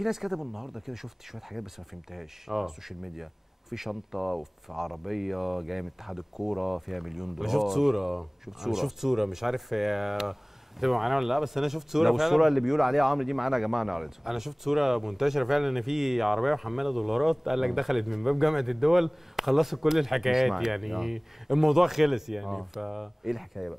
في ناس كتبوا النهارده كده شفت شوية حاجات بس ما فهمتهاش آه. على ال social media. في شنطة وفي عربية جاية من اتحاد الكورة فيها مليون دولار. شفت صورة. شفت صورة. شفت صورة. مش عارف هتبقى معانا ولا لأ بس أنا شفت صورة لو فعلا. الصورة اللي بيقول عليها عمرو دي معانا يا جماعة نعرضها أنا شفت صورة منتشرة فعلا إن في عربية محملة دولارات. قال لك دخلت من باب جامعة الدول خلصت كل الحكايات. يعني الموضوع خلص يعني. آه. ف إيه الحكاية بقى؟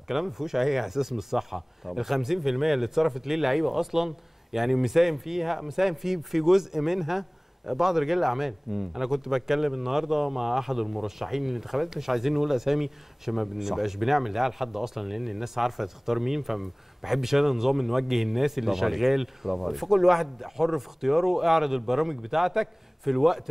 الكلام ما فيهوش أي إحساس من الصحة. ال 50% اللي اتصرفت ليه اللعيبة أصلا؟ يعني مساهم فيها مساهم في في جزء منها بعض رجال الأعمال مم. أنا كنت بتكلم النهارده مع أحد المرشحين للانتخابات مش عايزين نقول أسامي عشان ما بنبقاش بنعمل ده لحد أصلا لأن الناس عارفة تختار مين فما بحبش أنا نظام نوجه الناس اللي. شغال. فكل واحد حر في اختياره اعرض البرامج بتاعتك في الوقت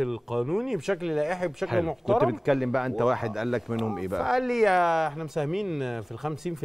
القانوني بشكل لائحي بشكل حلو. محترم كنت بتتكلم بقى انت و- واحد قال لك منهم إيه بقى فقال لي إحنا مساهمين في ال 50%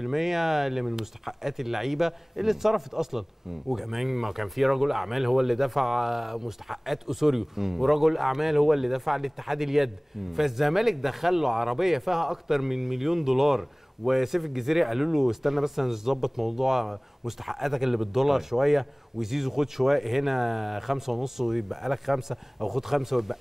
اللي من مستحقات اللعيبة اللي اتصرفت أصلا مم. وكمان ما كان في رجل أعمال هو اللي دفع مستحقات اسوريو مم. ورجل أعمال هو اللي دفع لاتحاد اليد مم. فالزمالك دخل له عربية فيها أكتر من مليون دولار وسيف الجزيري قالوا له استنى بس هنظبط موضوع مستحقاتك اللي بالدولار طيب. شوية وزيزو خد شوية هنا خمسة ونص ويبقى لك خمسة أو خد خمسة ويبقى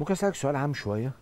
ممكن أسألك سؤال عام شوية؟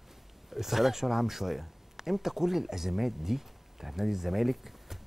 أسألك سؤال عام شوية. إمتى كل الأزمات دي بتاعت نادي الزمالك؟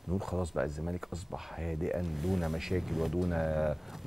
نقول خلاص بقى الزمالك أصبح هادئا دون مشاكل ودون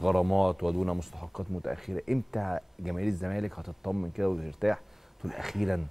غرامات ودون مستحقات متأخرة. إمتى جماهير الزمالك هتطمن كده وترتاح؟ تقول أخيرا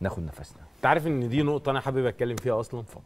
ناخد نفسنا. أنت عارف إن دي نقطة أنا حابب أتكلم فيها أصلا؟ اتفضل.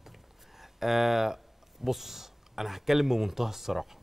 آه بص أنا هتكلم بمنتهى الصراحة.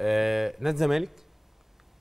آه نادي الزمالك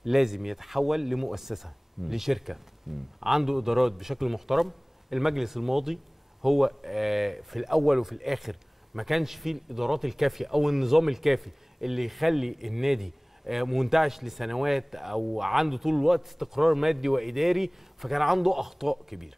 لازم يتحول لمؤسسة مم. لشركة مم. عنده إدارات بشكل محترم المجلس الماضي هو آه في الأول وفي الآخر ما كانش فيه الإدارات الكافية أو النظام الكافي اللي يخلي النادي آه منتعش لسنوات أو عنده طول الوقت استقرار مادي وإداري فكان عنده أخطاء كبيرة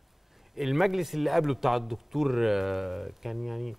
المجلس اللي قبله بتاع الدكتور آه، كان يعني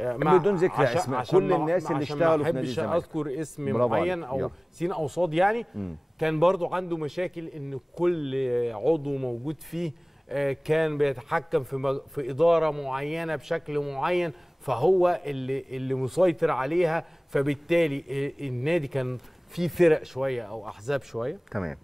مع- بدون ذكر عشان كل الناس اللي اشتغلوا في نادي الزمالك. أذكر اسم معين. أو. سين أو صاد يعني مم. كان برضو عنده مشاكل إن كل عضو موجود فيه آه، كان بيتحكم في في إدارة معينة بشكل معين فهو اللي اللي مسيطر عليها فبالتالي النادي كان فيه فرق شوية أو أحزاب شوية. تمام.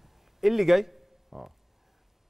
اللي جاي آه.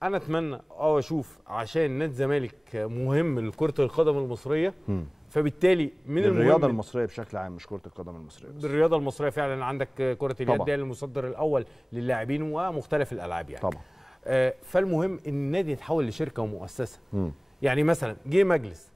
أنا أتمنى آه أشوف عشان نادي الزمالك مهم لكرة القدم المصرية مم. فبالتالي من الرياضه المصرية بشكل عام مش كرة القدم المصرية بس. الرياضه المصرية فعلا عندك كرة اليد. هي المصدر الأول للاعبين ومختلف الألعاب يعني. طبعا. آه، فالمهم إن النادي يتحول لشركة ومؤسسة. مم. يعني مثلا جه مجلس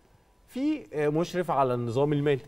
في آه، مشرف على النظام المالي.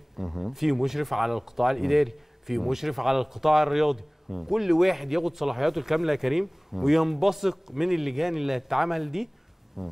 في مشرف على القطاع الإداري. في مشرف على القطاع الرياضي. كل واحد ياخد صلاحياته الكاملة يا كريم وينبثق من اللجان اللي هتتعمل دي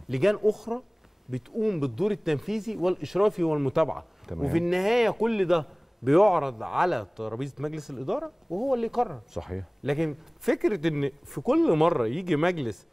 لجان أخرى بتقوم بالدور التنفيذي والإشرافي والمتابعة تمام. وفي النهاية كل ده بيعرض على ترابيزة مجلس الإدارة وهو اللي يقرر صحيح لكن فكرة إن في كل مرة يجي مجلس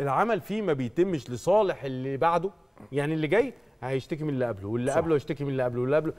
العمل فيه ما بيتمش لصالح اللي بعده يعني اللي جاي هيشتكي من اللي قبله واللي صح. قبله هيشتكي من اللي قبله واللي قبله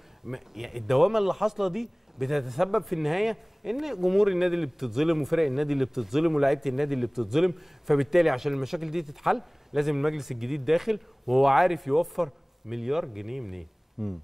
يعني الدوامة اللي حاصلة دي بتتسبب في النهاية إن جمهور النادي اللي بتتظلم وفرق النادي اللي بتتظلم ولاعيبة النادي اللي بتتظلم فبالتالي عشان المشاكل دي تتحل لازم المجلس الجديد داخل وهو عارف يوفر مليار جنيه منين مم.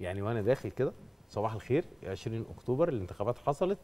يعني وأنا داخل كده صباح الخير 20 أكتوبر الانتخابات حصلت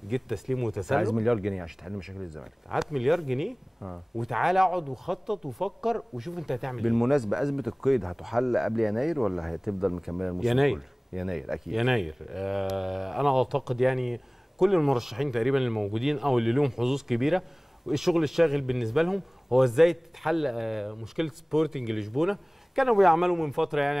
جيت تسليم عايز وتسلم مليار جنيه عشان تحل مشاكل الزمالك هات مليار جنيه آه وتعالى اقعد وخطط وفكر وشوف انت هتعمل إيه بالمناسبه أزمة القيد هتحل قبل يناير ولا هتفضل مكملة الموسم يناير. كله؟ يناير أكيد. يناير. آه أنا أعتقد يعني كل المرشحين تقريبا الموجودين أو اللي لهم حظوظ كبيرة الشغل الشاغل بالنسبة لهم هو إزاي تتحل آه مشكلة سبورتنج لشبونة. كانوا بيعملوا من فترة يعني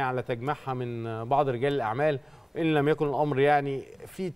على تجميعها من بعض رجال الأعمال إن لم يكن الأمر يعني في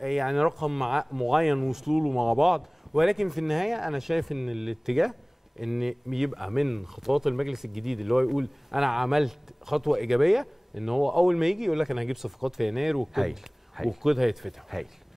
يعني رقم مع- معين وصلوا له مع بعض. ولكن في النهاية أنا شايف إن الاتجاه إن يبقى من خطوات المجلس الجديد اللي هو يقول أنا عملت خطوة إيجابية إن هو أول ما يجي يقول لك أنا هجيب صفقات في يناير والقيد والقيد هيتفتح. هايل.